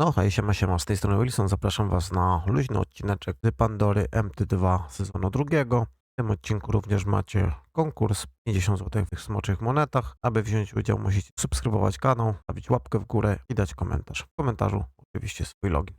No hej, siema, siema, z tej strony Wilson, zapraszam was na luźny odcineczek z Pandory MT2 sezonu drugiego. W tym odcinku również macie konkurs 50 zł w tych smoczych monetach. Aby wziąć udział musicie subskrybować kanał, stawić łapkę w górę i dać komentarz. W komentarzu oczywiście swój login.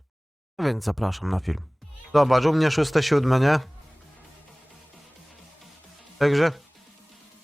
No więc zapraszam na film. Zobacz, u mnie szóste, siódme, nie? Także...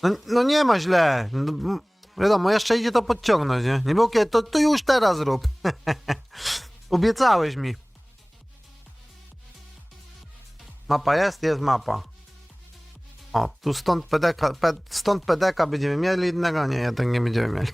No, no nie ma źle. No, wiadomo, jeszcze idzie to podciągnąć, nie? Nie było kiedy, to, to już teraz rób. Obiecałeś mi. Mapa jest? Jest mapa. O, tu stąd PDK, stąd PDK będziemy mieli innego? Nie, jednak nie będziemy mieli.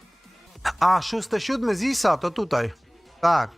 A, szóste, siódme z ISA, to tutaj. Tak.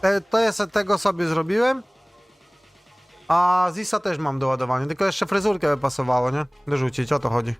Te, to jest tego sobie zrobiłem. A z ISA też mam doładowanie, tylko jeszcze fryzurkę by pasowało, nie? Dorzucić, o to chodzi.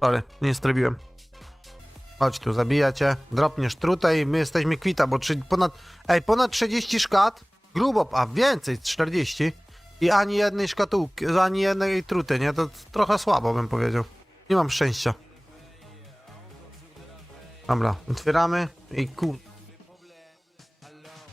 Sorry, nie strebiłem. Chodź tu, zabijacie, dropniesz trutę i my jesteśmy kwita, bo trzy, ponad, ej, ponad 30 szkat, grubo, a więcej, 40 i ani jednej szkatułki, ani jednej truty, nie? To trochę słabo bym powiedział. Nie mam szczęścia. Dobra, otwieramy i kur...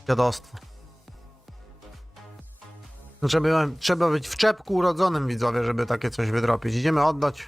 Dziadostwo. No, Trzeba, trzeba być w czepku urodzonym, widzowie, żeby takie coś wydropić. Idziemy oddać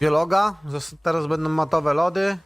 Bieloga. Zas- Teraz będą matowe lody.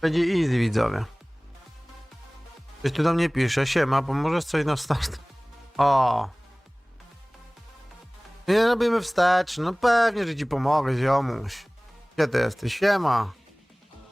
Będzie easy, widzowie. Ktoś tu do mnie pisze. Siema, pomożesz coś na start? O. Nie robimy wstecz. No pewnie, że ci pomogę, ziomuś. Gdzie ty jesteś? Siema.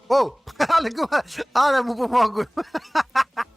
O, ale, go, ale mu pomogłem.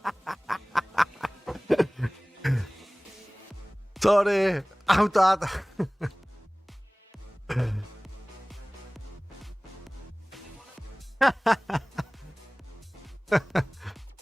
Sorry, autoata.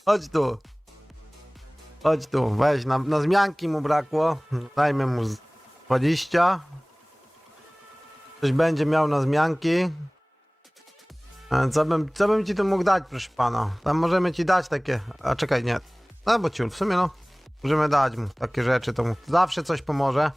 Chodź tu. Chodź tu, weź, na, na zmianki mu brakło. Dajmy mu z 20. Coś będzie miał na zmianki. E, Co bym, co bym ci tu mógł dać, proszę pana? Tam możemy ci dać takie. A czekaj, nie. No bo ciul, w sumie no. Możemy dać mu takie rzeczy, to mu zawsze coś pomoże.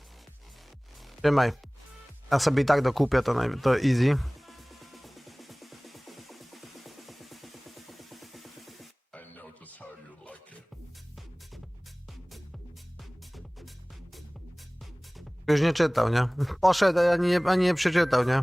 Trzymaj. Ja sobie i tak dokupię to, to easy. Już nie czytał, nie? Poszedł, a nie, ani nie przeczytał, nie?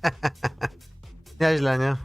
Nieźle, nie?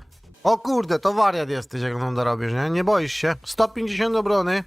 O kurde, to wariat jesteś, jak nam dorobisz, nie? Nie boisz się? 150 obrony.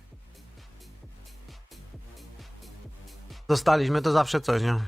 Zostaliśmy, to zawsze coś, nie?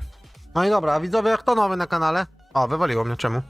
No i dobra, a widzowie, kto nowy na kanale? O, wywaliło mnie, czemu?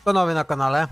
Kto nowy na kanale?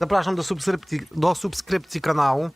Zapraszam do subskrypcji, do subskrypcji kanału.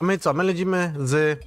A my co? My lecimy z...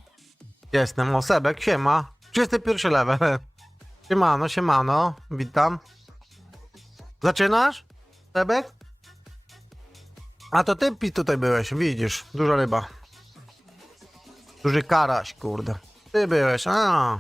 Jestem, o Sebek, siema. 31 level. Siemano, siemano, witam. Zaczynasz? Sebek? A to ty tutaj byłeś, widzisz, duża ryba. Duży karaś, kurde. Ty byłeś, a.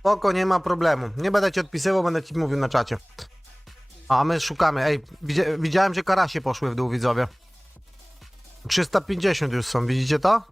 Spoko, nie ma problemu. Nie będę ci odpisywał, będę ci mówił na czacie. A my szukamy. Ej, widzia- widziałem, że karasie poszły w dół, widzowie. 350 już są, widzicie to?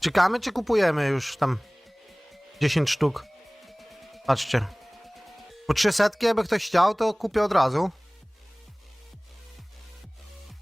Czekamy, czy kupujemy już tam 10 sztuk? Patrzcie. Po 300, jakby ktoś chciał, to kupię od razu.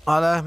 Ale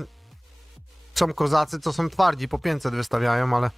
są kozacy, co są twardzi, po 500 wystawiają, ale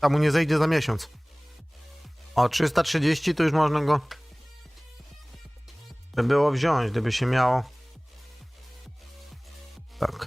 tam mu nie zejdzie za miesiąc. O, 330 to już można go by było wziąć, gdyby się miało. Tak.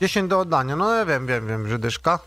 10 do oddania. No ja wiem, wiem, wiem, że dyszka.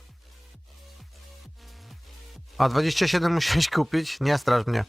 A 27 musiałeś kupić? Nie straż mnie.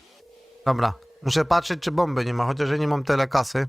Dobra. Muszę patrzeć, czy bomby nie ma, chociaż ja nie mam tyle kasy.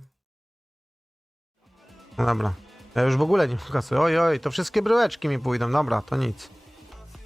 Dobra. Ja już w ogóle nie mam. Oj, oj, to wszystkie bryłeczki mi pójdą. Dobra, to nic.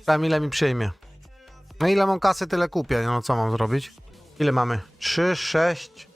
Tam ile mi przyjmie. No ile mam kasy, tyle kupię. No co mam zrobić? Ile mamy? 3, 6,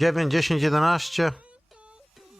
9, 10, 11,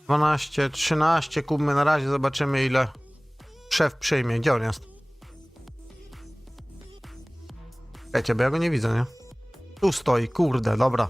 12, 13. Kupmy na razie, zobaczymy ile szef przyjmie. Gdzie on jest? Czekajcie, bo ja go nie widzę, nie? Tu stoi, kurde, dobra.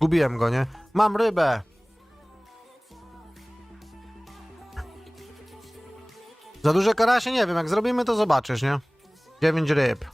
Gubiłem go, nie? Mam rybę! Za duże karasie? Nie wiem, jak zrobimy to zobaczysz, nie? 9 ryb.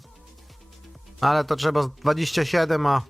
Ale to trzeba z 27, a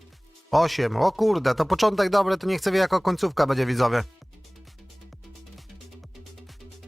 8. O kurde, to początek dobry, to nie chcę wie jaka końcówka będzie widzowie.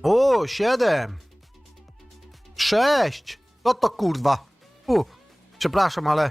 O, 7. 6. No to kurwa. U, przepraszam, ale...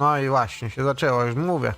No i właśnie, się zaczęło, już mówię.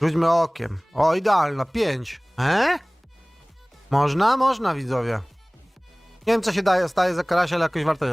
Rzućmy okiem. O, idealna, 5. E? Można? Można, widzowie. Nie wiem, co się daje, staje za karasia, ale jakoś warto.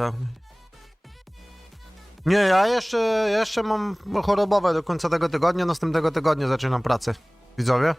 Nie, ja jeszcze, jeszcze mam chorobowe do końca tego tygodnia, następnego tygodnia zaczynam pracę, widzowie.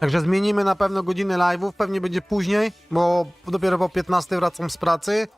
Także zmienimy na pewno godziny live'ów, pewnie będzie później, bo dopiero po 15 wracam z pracy.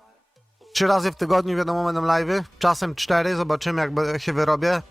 Trzy razy w tygodniu, wiadomo, będą live'y, czasem cztery, zobaczymy jak się wyrobię.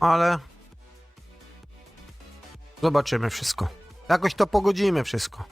Ale... Zobaczymy wszystko. Jakoś to pogodzimy wszystko.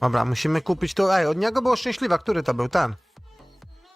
Dobra, musimy kupić tu. Ej, od niego było szczęśliwa. Który to był? Ten.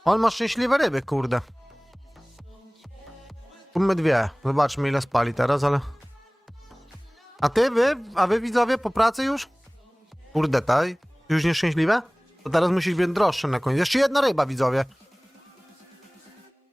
On ma szczęśliwe ryby, kurde. Kupmy dwie. Zobaczmy ile spali teraz, ale... A ty, wy? A wy widzowie po pracy już? Kurde, taj. Już nieszczęśliwe? To teraz musi być droższe na koniec. Jeszcze jedna ryba, widzowie.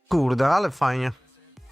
Kurde, ale fajnie.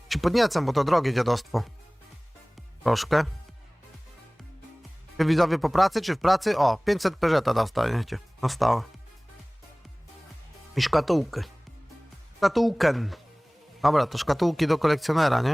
Ci podniecam, bo to drogie dziadostwo. Troszkę. Wy widzowie po pracy czy w pracy? O, 500 peżeta dostaniecie. Dostała. I szkatułkę. Szkatułkę. Dobra, to szkatułki do kolekcjonera, nie?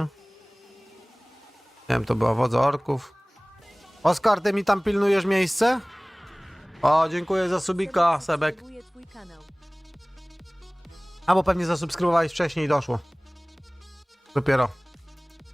Nie wiem, to była wodza orków. Oskar, ty mi tam pilnujesz miejsce? O, dziękuję za subika, Sebek. Obserwuję twój kanał. A, bo pewnie zasubskrybowałeś wcześniej i doszło. Dopiero.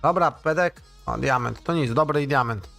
Dobra, pedek. O, diament. To nic, dobry i diament.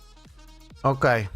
Okej.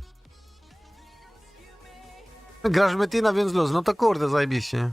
Grasz Metina, więc luz. No to kurde, zajebiście.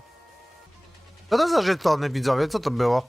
Co to za żetony, widzowie? Co to było?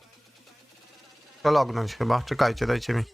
To lognąć chyba. Czekajcie, dajcie mi.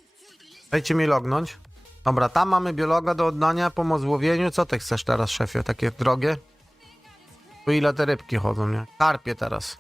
Dajcie mi lognąć. Dobra, tam mamy biologa do oddania, pomoc w łowieniu. Co ty chcesz teraz, szefie? Takie drogie? Tu ile te rybki chodzą, nie? Karpie teraz.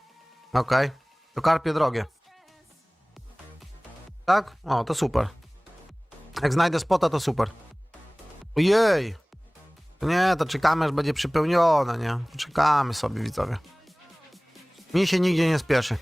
Okej. To karpie drogie. Tak? O, to super. Jak znajdę spota, to super. Ojej! Nie, to czekamy, aż będzie przypełnione, nie? Czekamy sobie, widzowie. Mi się nigdzie nie spieszy.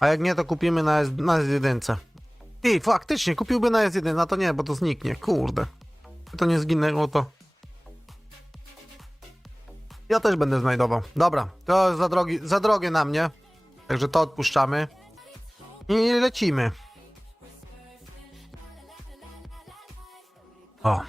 A jak nie, to kupimy na, S, na S1. Ty, faktycznie, kupiłby na S1, a to nie, bo to zniknie. Kurde. To nie zginęło, to... Ja też będę znajdował. Dobra, to za, drogi, za drogie na mnie. Także to odpuszczamy. I lecimy. O.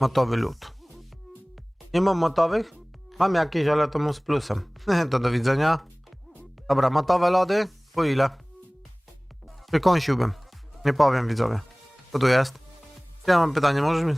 Motowy lód. Nie mam motowych? Mam jakieś, ale to mu z plusem. to do widzenia. Dobra, matowe lody. Po ile? Wykąsiłbym. Nie powiem widzowie. Co tu jest? Ja mam pytanie, możesz mi...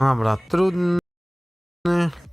Dobra, trudny.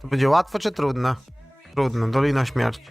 To będzie łatwe czy trudne? Trudne, Dolina Śmierci.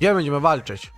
Gdzie będziemy walczyć?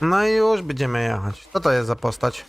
No i już będziemy jechać. Co to jest za postać?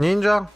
Ninja?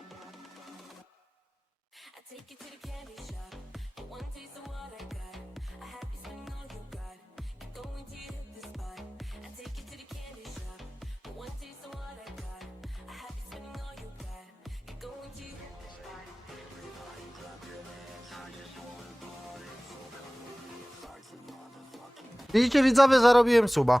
Widzicie widzowie, zarobiłem suba.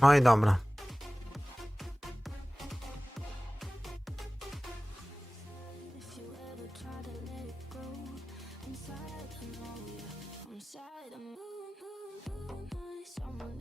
No i dobra.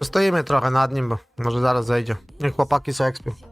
Stoimy trochę nad nim, bo może zaraz zejdzie. Niech chłopaki są ekspią.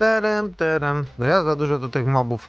Terem, terem. No ja za dużo do tych mobów.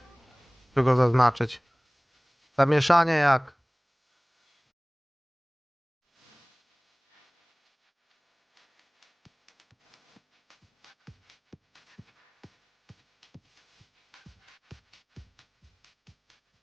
Czego zaznaczyć. Zamieszanie jak.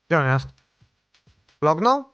Gdzie on jest? Lognął?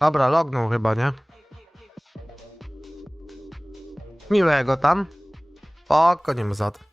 Dobra, lognął chyba, nie? Miłego tam. Spoko, nie ma za to.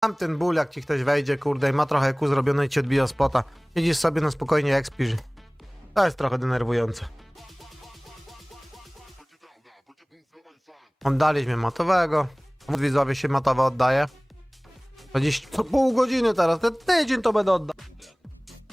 Tam ten ból, jak ci ktoś wejdzie, kurde, i ma trochę ku zrobione i ci odbija spota. Siedzisz sobie na spokojnie, ekspisz. To jest trochę denerwujące. Oddaliśmy matowego. Widzowie się matowe oddaje. 20, to pół godziny teraz, ten tydzień to będę oddał.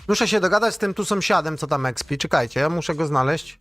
Muszę się dogadać z tym tu sąsiadem, co tam expi. Czekajcie, ja muszę go znaleźć.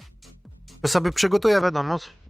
To sobie przygotuję wiadomość.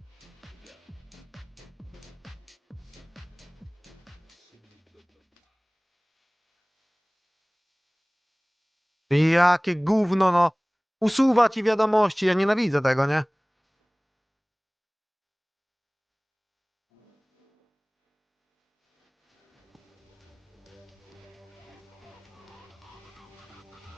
Jakie gówno, no. Usuwa ci wiadomości, ja nienawidzę tego, nie?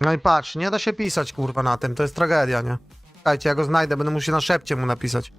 No i patrz, nie da się pisać kurwa na tym, to jest tragedia, nie? Słuchajcie, ja go znajdę, będę musiał na szepcie mu napisać.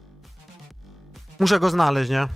Muszę go znaleźć, nie?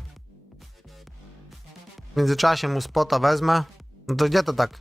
W międzyczasie mu spota wezmę. No to gdzie to tak?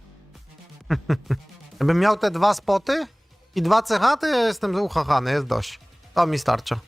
Jakbym miał te dwa spoty i dwa CH, to ja jestem uchachany, jest dość. To mi starcza.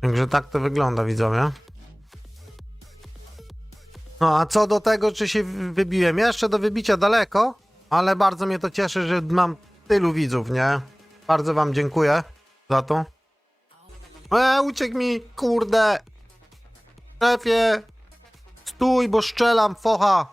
Także tak to wygląda, widzowie. No a co do tego, czy się wybiłem? Jeszcze do wybicia daleko, ale bardzo mnie to cieszy, że mam tylu widzów, nie? Bardzo wam dziękuję za to. E, uciekł mi, kurde. Szefie, stój, bo szczelam, focha.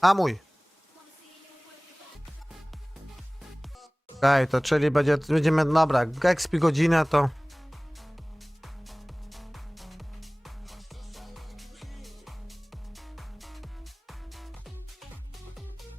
A mój. Okej, to czyli będzie, będziemy, dobra, jak godzinę, to...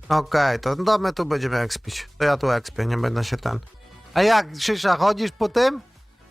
Okej, to no my tu będziemy expić. To ja tu expię, nie będę się ten... A jak, Szysza, chodzisz po tym?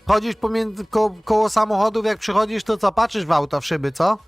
Chodzisz pomiędzy, ko koło samochodów, jak przychodzisz, to co, patrzysz w auto, w szyby, co?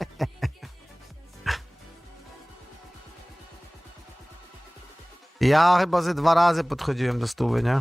Ja chyba ze dwa razy podchodziłem do stówy, nie?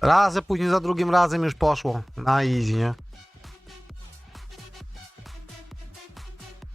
Razem, później za drugim razem już poszło. Na easy, nie?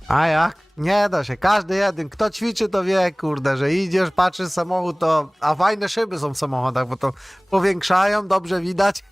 A jak? Nie da się. Każdy jeden. Kto ćwiczy, to wie, kurde, że idziesz, patrzysz samochód, to... A fajne szyby są w samochodach, bo to powiększają, dobrze widać.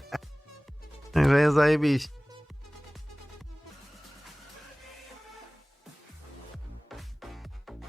Także jest zajebiście.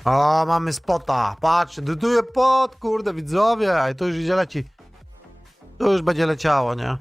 O, mamy spota. Patrz, duduje pot, kurde, widzowie. A to już idzie leci. To już będzie leciało, nie?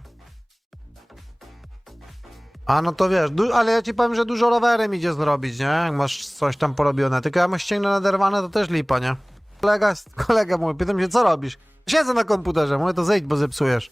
A no to wiesz, ale ja ci powiem, że dużo rowerem idzie zrobić, nie? Jak masz coś tam porobione. Tylko ja mam ścięgnę naderwane, to też lipa, nie? Kolega, kolega mówi, pytam się, co robisz? Siedzę na komputerze, mówię, to zejdź, bo zepsujesz.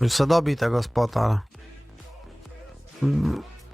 Już se dobi tego spota,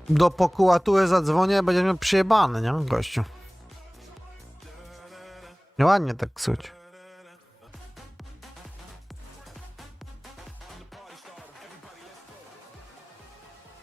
Do pokułatury zadzwonię, będzie miał przyjebany, nie? Gościu. Ładnie tak ksuć.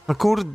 No kur...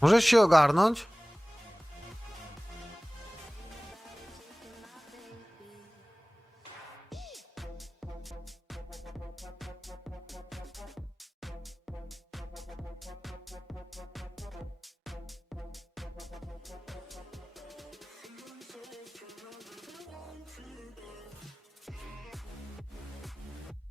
Możesz się ogarnąć?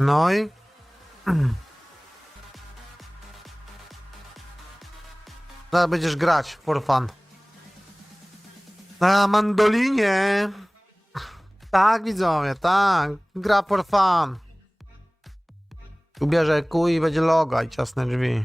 No i... Zaraz będziesz grać for fun. Na mandolinie. Tak, widzowie, tak. Gra for fun. Ubierze kuj i będzie loga i ciasne drzwi.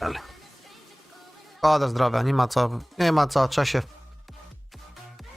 Ale. Szkoda zdrowia, nie ma co, nie ma co, trzeba się,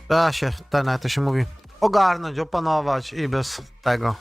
trzeba się, ten, jak to się mówi, ogarnąć, opanować i bez tego.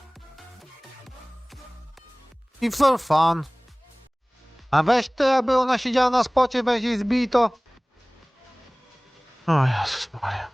I for fun. A weź ty, aby ona siedziała na spocie, weź jej zbij to. O Jezus Maria.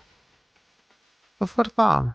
To for fun.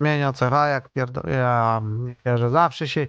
Zmienia cecha jak pierdol... Ja nie wierzę. Zawsze się...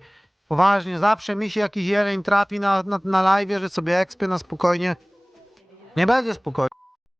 Poważnie, zawsze mi się jakiś jeleń trafi na, na, na live, że sobie ekspię na spokojnie. Nie będzie spokojnie.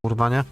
Kurwa, nie?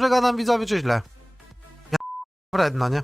Że gadam widzowie, czy źle? Ja wredna, nie?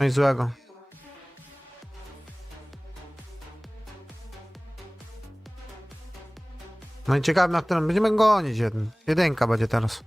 I złego. No i ciekawe, na którym będziemy gonić jeden. Jedynka będzie teraz.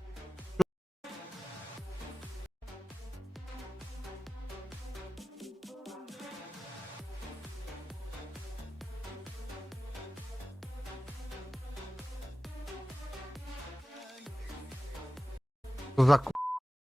To za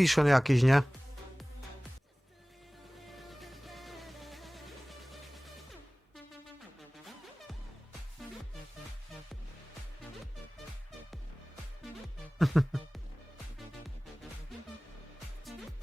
piszon jakiś, nie?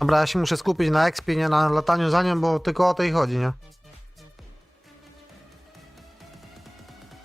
Dobra, ja się muszę skupić na expie, nie na lataniu za nią, bo tylko o i chodzi, nie?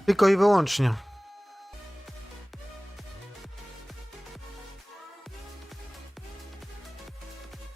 Tylko i wyłącznie.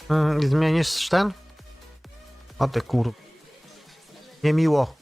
Mm, zmienisz ten? O ty kur... Niemiło.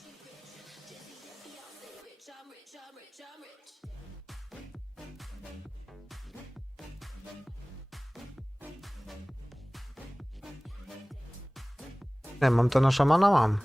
Nie, mam to na szamana? Mam.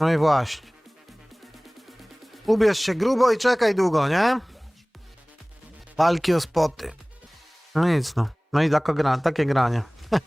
No i właśnie. Ubierz się grubo i czekaj długo, nie? Walki o spoty. No nic no. No i tako gra, takie granie.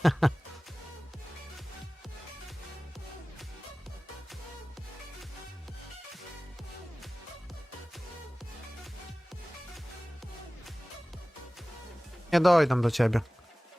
Nie dojdą do ciebie.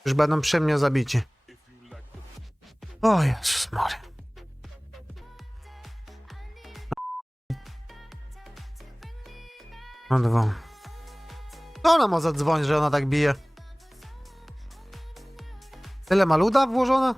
Już będą przy mnie zabici. O Jezus Maria. No dwa. Co ona ma zadzwonić, że ona tak bije? Tyle ma luda włożone?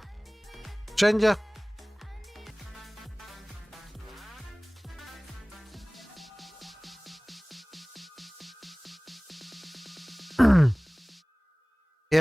Wszędzie?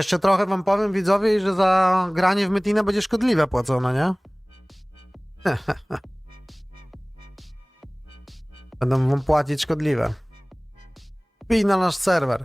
Jeszcze trochę wam powiem widzowie, że za granie w Metina będzie szkodliwe płacone, nie? Będą wam płacić szkodliwe. Wbij na nasz serwer.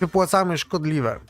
Wypłacamy szkodliwe.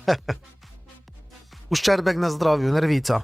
Uszczerbek na zdrowiu, nerwica.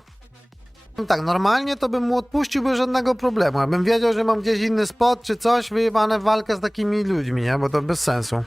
No Tak, normalnie to bym mu odpuścił bez żadnego problemu. Jakbym wiedział, że mam gdzieś inny spot czy coś, wyjebane walkę z takimi ludźmi, nie? Bo to bez sensu.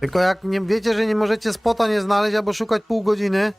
Tylko jak nie wiecie, że nie możecie spota nie znaleźć albo szukać pół godziny,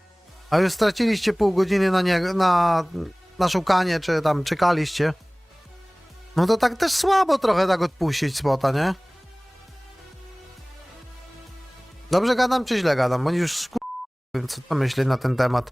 a już straciliście pół godziny na, nie, na, na szukanie, czy tam czekaliście, no to tak też słabo trochę tak odpuścić spota, nie? Dobrze gadam, czy źle gadam? Bo już sku... co to myślę na ten temat.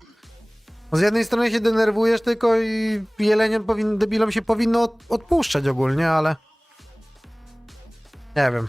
No z jednej strony się denerwujesz tylko i jeleniom powin... debilom się powinno od... odpuszczać ogólnie, ale... Nie wiem.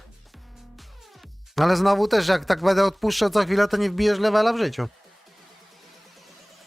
Ale znowu też, jak tak będę odpuszczał co chwilę, to nie wbijesz levela w życiu.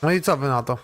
No i co wy na to?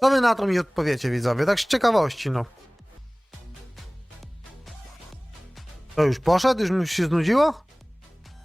Co wy na to mi odpowiecie, widzowie? Tak z ciekawości, no. To już poszedł? Już mu się znudziło?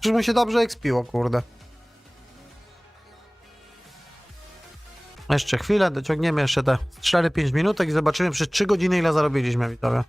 Czy mu się dobrze ekspiło, kurde? Jeszcze chwilę, dociągniemy jeszcze te 4-5 minutek i zobaczymy przez 3 godziny ile zarobiliśmy, widzowie.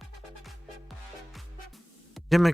Będziemy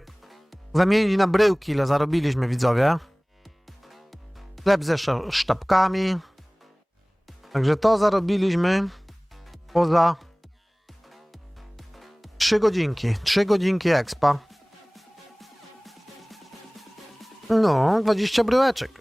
zamienić na bryłki ile zarobiliśmy, widzowie. Chleb ze sz- sztabkami. Także to zarobiliśmy poza 3 godzinki. 3 godzinki expa. No, 20 bryłeczek.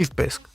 I wpysk.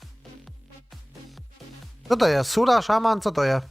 Co to jest? Sura, szaman? Co to jest?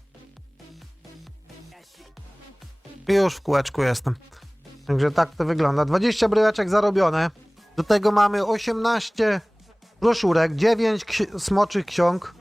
Już w kółeczku jestem. Także tak to wygląda. 20 bryłeczek zarobione. Do tego mamy 18 broszurek, 9 ksi- smoczych ksiąg.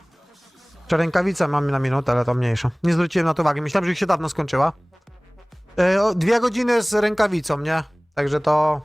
Czy rękawice mamy na minutę, ale to mniejsza. Nie zwróciłem na to uwagi. Myślałem, że ich się dawno skończyła. E, dwie godziny z rękawicą, nie? Także to,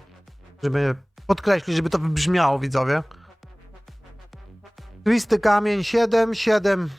żeby podkreślić, żeby to wybrzmiało, widzowie. Twisty kamień 7, 7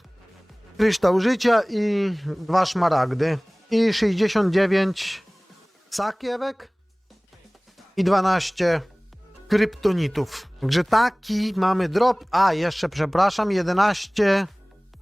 kryształ życia i dwa szmaragdy. I 69 sakiewek i 12 kryptonitów. Także taki mamy drop. A, jeszcze przepraszam, 11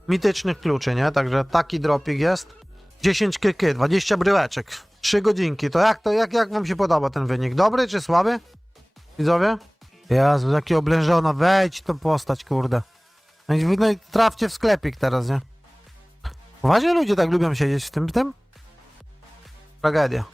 mitycznych kluczy, nie? Także taki dropik jest. 10 kyky, 20 bryłeczek, 3 godzinki. To jak to, jak, jak wam się podoba ten wynik? Dobry czy słaby? Widzowie? Jezu, jaki oblężona, wejdź tą postać, kurde. No i, no i trafcie w sklepik teraz, nie? Poważnie ludzie tak lubią siedzieć w tym, w tym? Tragedia.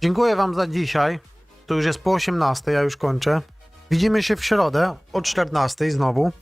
Dziękuję wam za dzisiaj. To już jest po 18, ja już kończę. Widzimy się w środę o 14 znowu.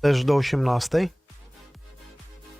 Też do 18.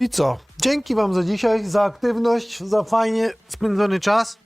I co? Dzięki wam za dzisiaj, za aktywność, za fajnie spędzony czas.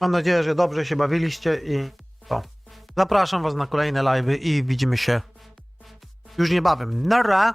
Mam nadzieję, że dobrze się bawiliście i to. Zapraszam was na kolejne live'y i widzimy się już niebawem. Nara!